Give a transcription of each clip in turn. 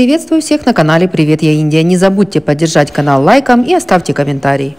Приветствую всех на канале Привет, я Индия. Не забудьте поддержать канал лайком и оставьте комментарий.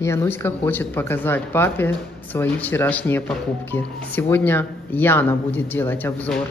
Януська хочет показать папе свои вчерашние покупки. Сегодня Яна будет делать обзор.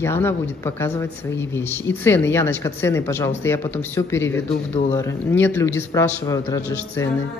Яна будет показывать свои вещи. И цены, Яночка, цены, пожалуйста, я потом все переведу в доллары. Нет, люди спрашивают, Раджиш, цены.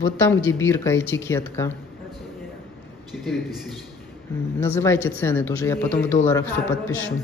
Вот там, где бирка, этикетка. 4 тысячи. Называйте цены тоже, я потом в долларах все подпишу.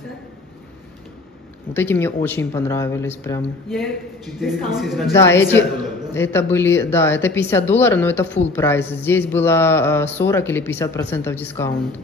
Вот эти мне очень понравились прям. 4 тысячи, значит, Да, 50 эти, это были, да, это 50 долларов, но это full прайс. Здесь было э, 40 или 50 процентов дискаунт.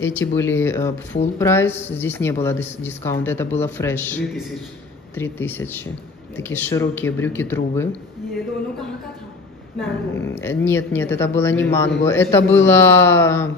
Эти были э, full прайс, здесь не было дис- дискаунта, это было fresh. 3 тысячи. 3000 такие широкие брюки-трубы. Нет, нет, это было не манго, это было...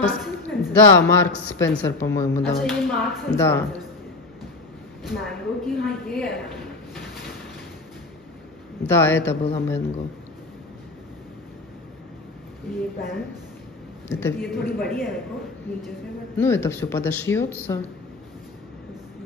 Пос... Да, Марк Спенсер, по-моему, да. Да. Да, это было манго. Это, ये थोड़ी बड़ी है देखो नीचे से बट ну, это все подошьется.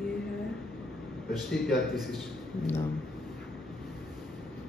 ये है Почти 5 тысяч. Да.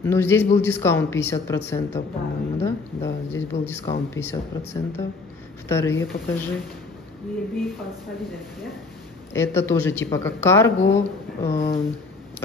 Но здесь был дискаунт 50%, Да. по-моему, да? Да, здесь был дискаунт 50%. Вторые покажи. ये भी फर्स्ट वाली जैसी है Это тоже типа как карго. э,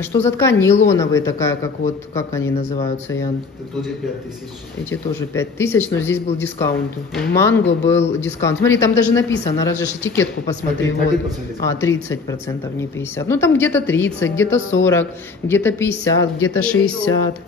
а что за ткань Нейлоновая такая, как вот, как они называются, Ян? Это тоже 5000. Эти тоже 5000, но здесь был дискаунт. В Манго был дискаунт. Смотри, там даже написано, раз же этикетку посмотри. 30, вот. 30%. А, 30%, не 50. Ну, там где-то 30, где-то 40, где-то 50, где-то 60.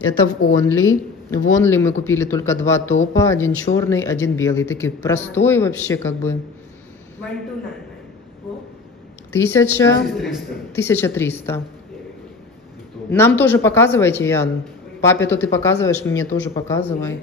Это в Only. В Only мы купили только два топа, один черный, один белый. Такие простой вообще, как бы. One, two, nine, nine. Тысяча... 1300. Нам тоже показывайте, Ян. Папе то ты показываешь, мне тоже показывай.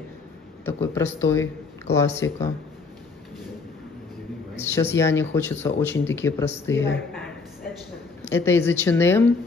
Такой простой, классика. Сейчас Яне хочется очень такие простые. Это из H&M.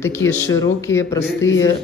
Такие широкие, простые.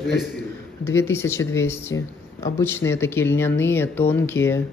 2200. Обычные такие льняные, тонкие,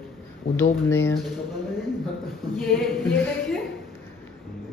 удобные.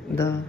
Да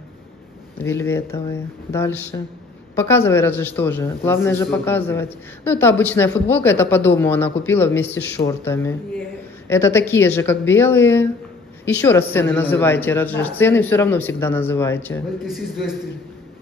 вельветовые. Дальше. Показывай, Раджиш, тоже. Главное же показывать. Ну, это обычная футболка, это по дому она купила вместе с шортами. Это такие же, как белые. Еще раз цены Один называйте. Раджиш. Цены все равно всегда называйте. 2200.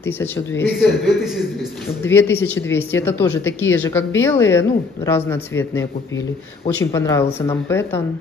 1200. 2200. 2200. Это тоже такие же, как белые, ну, разноцветные купили. Очень понравился нам Пэттон.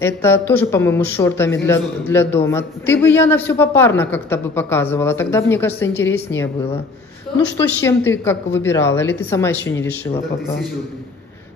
Это тоже, по-моему, с шортами для, 700. для дома. Ты бы, Яна, все попарно как-то бы показывала. Тогда, мне кажется, интереснее было. Ну, что с чем ты как выбирала? Или ты сама еще не решила Это пока? 1000 рублей.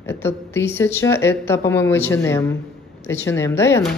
Это тысяча, это, по-моему, H&M. H&M, да, Яна?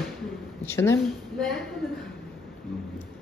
H&M? मैं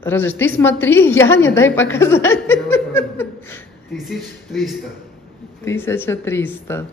Разрешь, ты смотри, Яне дай показать. 1300. 1300.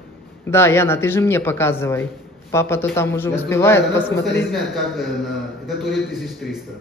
Да, Яна, ты же мне показывай. Папа то там уже Я успевает думаю, посмотреть. как э, на- Это тоже 1300.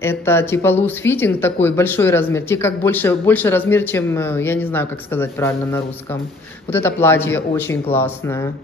Это типа loose fitting такой, большой размер. Те как больше, больше размер, чем, э, я не знаю, как сказать правильно на русском. Вот это платье очень классное.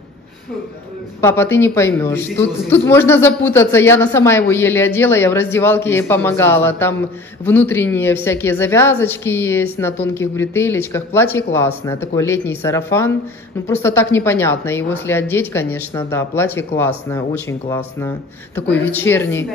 Папа, ты не поймешь. Тут, 800. тут можно запутаться. Яна сама его еле одела, я в раздевалке ей помогала. 800. Там внутренние всякие завязочки есть на тонких бретелечках. Платье классное, такой летний сарафан. Ну просто так непонятно. Его если одеть, конечно, да, платье классное, очень классное. Такой вечерний.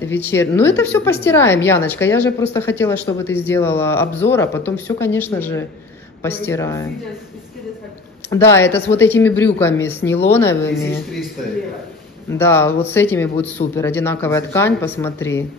Вечер. Ну, это все постираем, Яночка. Я же просто хотела, чтобы ты сделала обзор, а потом все, конечно же, постираем. Да, это с вот этими брюками, с нейлоновыми. 1300. Да, вот с этими будет супер. Одинаковая ткань, посмотри.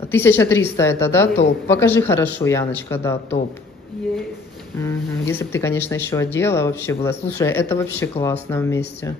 1300 это, да, топ? Покажи хорошо, Яночка, да, топ. ये Мгм. Если бы ты, конечно, еще одела, вообще было. Слушай, это вообще классно вместе.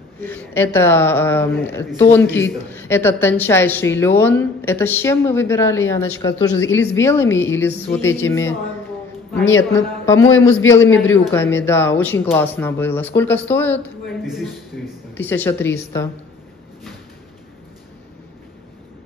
Это эм, тонкий, это тончайший лен. Это с чем мы выбирали, Яночка? Тоже или с белыми, или с вот этими? Нет, ну, по-моему, с белыми брюками, да, очень классно было. Сколько стоит? 1300. 1300.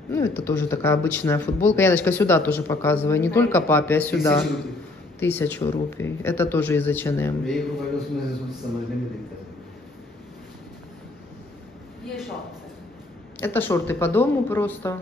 Ну, это тоже такая обычная футболка. Яночка, сюда тоже показывай, не только папе, а сюда. Тысячу рупий. Это тоже из H&M. Это шорты по дому просто.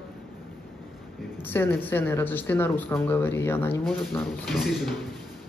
Цены, цены, Раджиш, ты на русском говори, Яна не может на русском.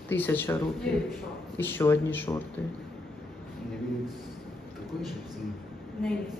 Тысяча рублей. Еще одни шорты.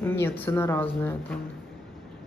Нет, цена разная там.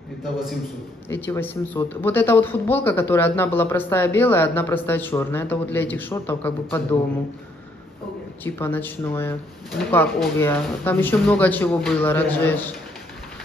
Это 800. Эти 800. Вот это вот футболка, которая одна была простая белая, одна простая черная. Это вот для этих шортов как бы по дому. Типа ночное. Ну как, Огия. Там еще много чего было, Раджеш.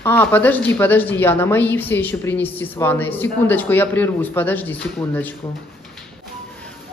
А, подожди, подожди, Яна, мои все еще принести с ванной. Секундочку, я прервусь, подожди, секундочку.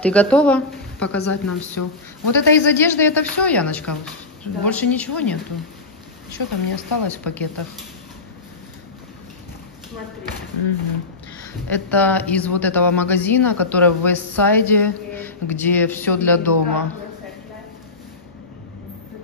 Ты готова показать нам все? Вот это из одежды, это все, Яночка? Да. Больше ничего нету? Что там не осталось в пакетах? смотри Мгм. Это из вот этого магазина, который в Вестсайде, где все для дома.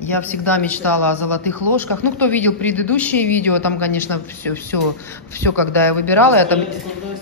Я всегда мечтала о золотых ложках. Ну, кто видел предыдущие видео, там, конечно, все, все, все, когда я выбирала, я, там,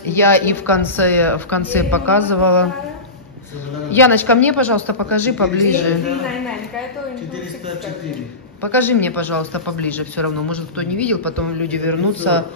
я и в конце, в конце показывала. Яночка, мне, пожалуйста, покажи поближе. Покажи мне, пожалуйста, поближе все равно. Может, кто не видел, потом люди вернутся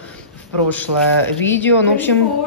в прошлое видео. Ну, в общем,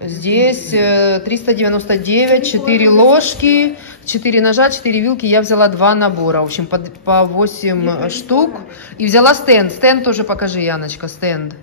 здесь э, 399, 4 ложки. 4 ножа, 4 вилки, я взяла 2 набора, в общем, по, по 8 э, штук. И взяла стенд, стенд тоже покажи, Яночка, стенд.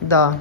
Да.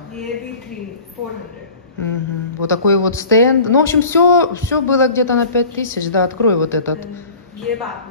Угу. Вот такой вот стенд. Ну, в общем, все, все было где-то на 5000, да, открой вот этот.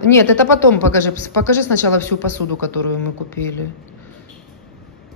Нет, это потом покажи, покажи сначала всю посуду, которую мы купили.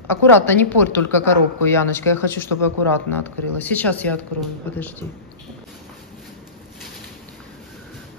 Аккуратно, не порь только коробку, Яночка. Я хочу, чтобы аккуратно открыла. Сейчас я открою, подожди.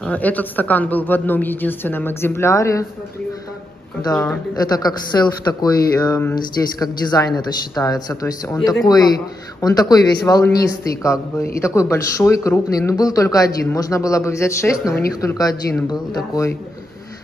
Э, Этот стакан был в одном единственном экземпляре. смотри вот так как Да, это как селф такой, эм, здесь как дизайн это считается. То есть он Я такой, так он такой весь волнистый как бы. И такой большой, крупный. Ну, был только один. Можно было бы взять шесть, но у них только один был Да. такой.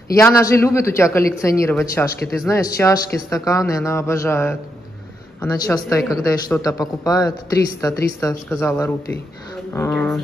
Яна же любит у тебя коллекционировать чашки. Ты знаешь, чашки, стаканы, она обожает. Она часто, когда ей что-то покупает, 300, 300, сказала рупий. А,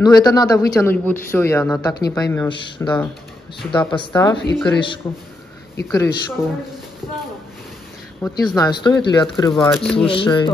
ну, это надо вытянуть будет все, Яна, так не поймешь, да. Сюда поставь и крышку, и крышку. Вот не знаю, стоит ли открывать, слушай.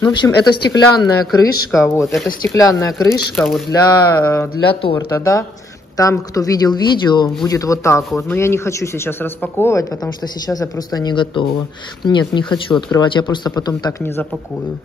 Ну, в общем, это стеклянная крышка, вот, это стеклянная крышка вот для, для торта, да. Там, кто видел видео, будет вот так вот. Но я не хочу сейчас распаковывать, потому что сейчас я просто не готова. Нет, не хочу открывать, я просто потом так не запакую.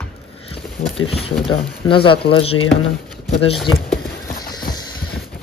Вот и все, да. Назад ложи, она. Подожди.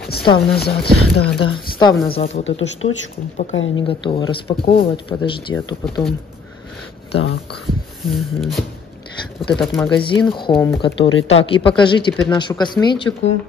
Став назад, да, да. Став назад вот эту штучку, пока я не готова распаковывать. Подожди, а то потом... Так. Угу. Вот этот магазин Home, который... Так, и покажи теперь нашу косметику.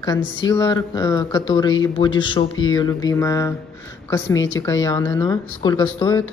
консилер, э, который Body Shop, ее любимая косметика Янена. Сколько стоит?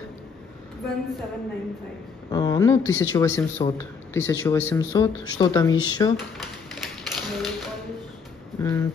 1795. А, ну, 1800. 1800. Что там еще?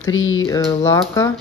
Три э, лака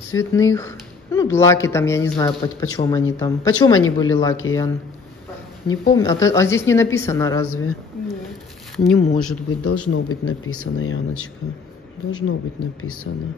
цветных. Ну, лаки там, я не знаю, почем они там. Почем они были лаки, Ян? Не помню. А, а здесь не написано разве? Нет. Не может быть. Должно быть написано, Яночка. Должно быть написано.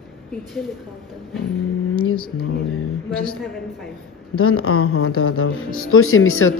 Не знаю. 175. Да, ага, да, да. 170,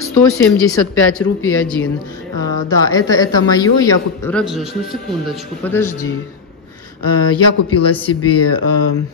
175 рупий один. А, да, это, это мое. Я куп... Раджеш, ну секундочку, подожди. Э, я купила себе э,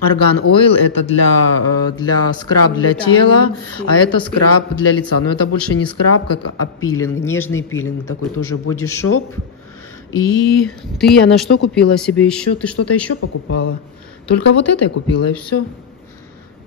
Орган Ойл, это для, э, для скраб для тела, а это скраб для лица. Но это больше не скраб, как а пилинг, нежный пилинг, такой тоже бодишоп. И ты, я на что купила себе еще? Ты что-то еще покупала? Только вот это я купила, и все.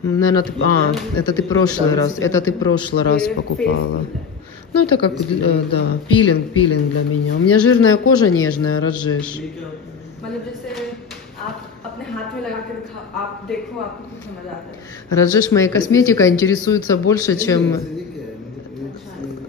Не ты... А, это ты прошлый раз. Это ты прошлый раз покупала. Ну, это как, э, да, пилинг, пилинг для меня. У меня жирная кожа нежная, Раджеш. Раджеш, моя косметика интересуется больше, чем...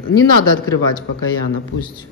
Не надо открывать пока, Яна, пусть.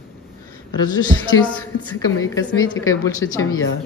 Раджиш интересуется моей косметикой больше, чем я.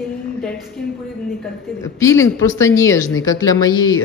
Пилинг просто нежный, как для моей э,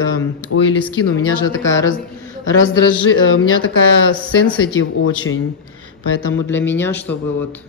oily. У меня же такая раз, раздражи, э, у меня такая сенситив очень. Поэтому для меня, чтобы вот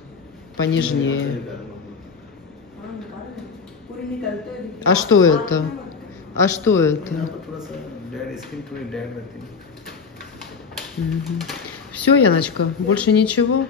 понежнее. А что это? А что это? Угу. Все, Яночка, больше ничего?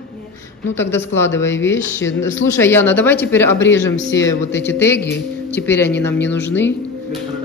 Нет. Ну тогда складывай вещи. Слушай, Яна, давай теперь обрежем все вот эти теги. Теперь они нам не нужны.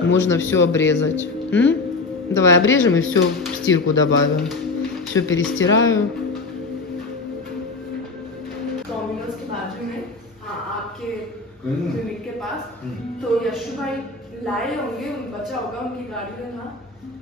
Можно все обрезать. М? Давай обрежем и все в стирку добавим. Все перестираю. डोमिनोज के बाजू में हाँ आपके हम्म। क्लिनिक के पास हम्म। तो यशु भाई लाए होंगे उन बचा होगा उनकी गाड़ी में था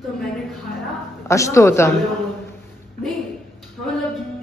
तो मैंने खाया А что там? नहीं हम मतलब जाएंगे अपन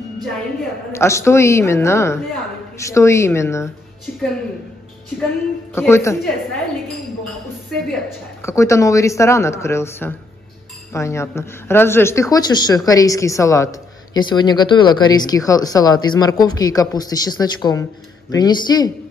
А что именно? Что именно? Какой-то какой-то новый ресторан открылся. Понятно. Раджеш, ты хочешь э, корейский салат? Я сегодня готовила корейский салат из морковки и капусты с чесночком. Принести?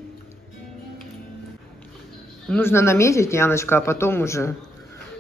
Нужно наметить, Яночка, а потом уже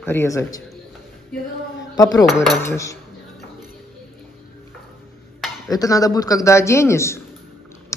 резать. Попробуй, Раджеш. Это надо будет, когда оденешь,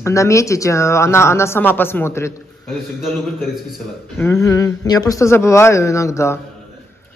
наметить, э, она, она сама посмотрит. Они всегда любит корейский салат. Угу. Я просто забываю иногда.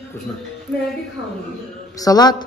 Вкусно. Салат?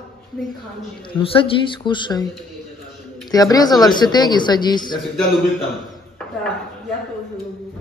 Ну садись, кушай. Ты обрезала все теги, садись. Я всегда люблю там. Да, я тоже люблю.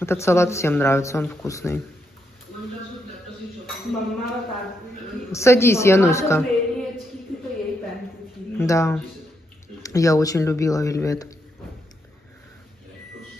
Этот салат всем нравится, он вкусный. Садись, Януска. Да, я очень любила вельвет.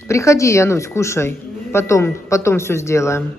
Приходи, Янусь, кушай. Потом, потом все сделаем.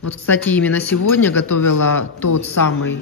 Вот, кстати, именно сегодня готовила тот самый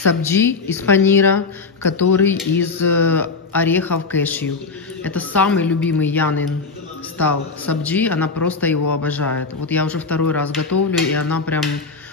сабджи из панира, который из э, орехов кэшью. Это самый любимый Янин стал сабджи, она просто его обожает. Вот я уже второй раз готовлю, и она прям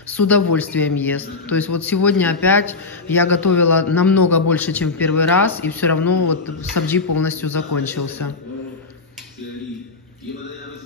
с удовольствием ест. То есть вот сегодня опять я готовила намного больше, чем в первый раз, и все равно вот сабджи полностью закончился.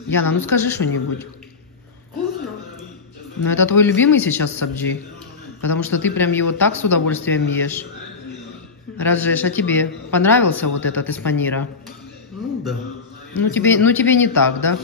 Яна, ну скажи что-нибудь. Ну, это твой любимый сейчас сабджи? Потому что ты прям его так с удовольствием ешь. Раджеш, а тебе понравился вот этот из панира? Ну да. Ну тебе, ну тебе не так, да?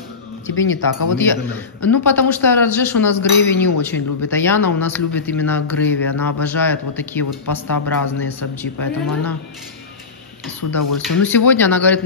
Тебе не так. А вот я... Ну, потому что Раджеш у нас gravy не очень любит. А Яна у нас любит именно gravy. Она обожает вот такие вот пастообразные сабджи. Поэтому она с удовольствием. Но сегодня она говорит,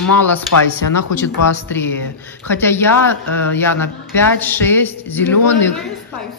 мало spicy, она хочет да. поострее. Хотя я, э, я на 5-6 зеленых... Зеленый spice.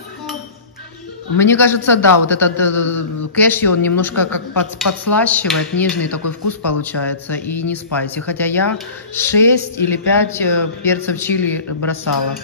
Мне кажется, да, вот этот э, кэшью, он немножко как под- подслащивает, нежный такой вкус получается, и не спайси. Хотя я 6 или 5 э, перцев чили бросала.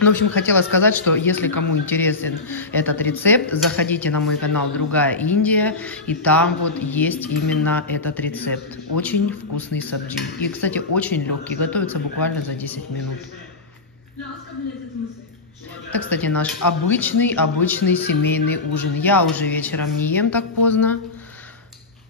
Ну, в общем, хотела сказать, что если кому интересен этот рецепт, заходите на мой канал «Другая Индия», и там вот есть именно этот рецепт. Очень вкусный сабджи. И, кстати, очень легкий, готовится буквально за 10 минут. Это, кстати, наш обычный, обычный семейный ужин. Я уже вечером не ем так поздно,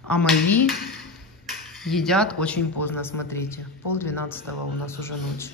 а мои едят очень поздно, смотрите. Пол двенадцатого у нас уже ночь.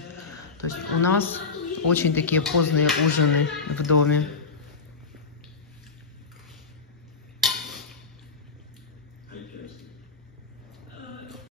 То есть у нас очень такие поздние ужины в доме.